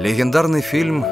Легендарны фільм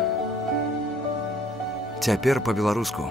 цяпер па-беларуску.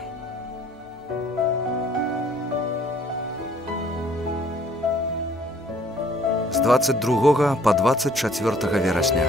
З 22 па 24 верасня.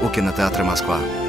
У кінотэатры Масква.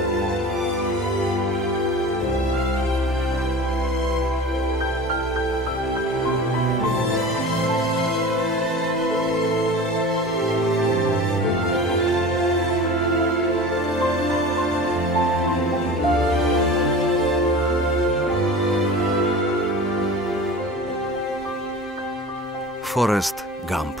Форест Гамп.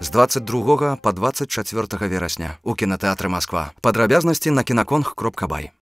З 22 па 24 верасня у кінотэатры Масква. Падрабязнасці на кінаконг кропка бай.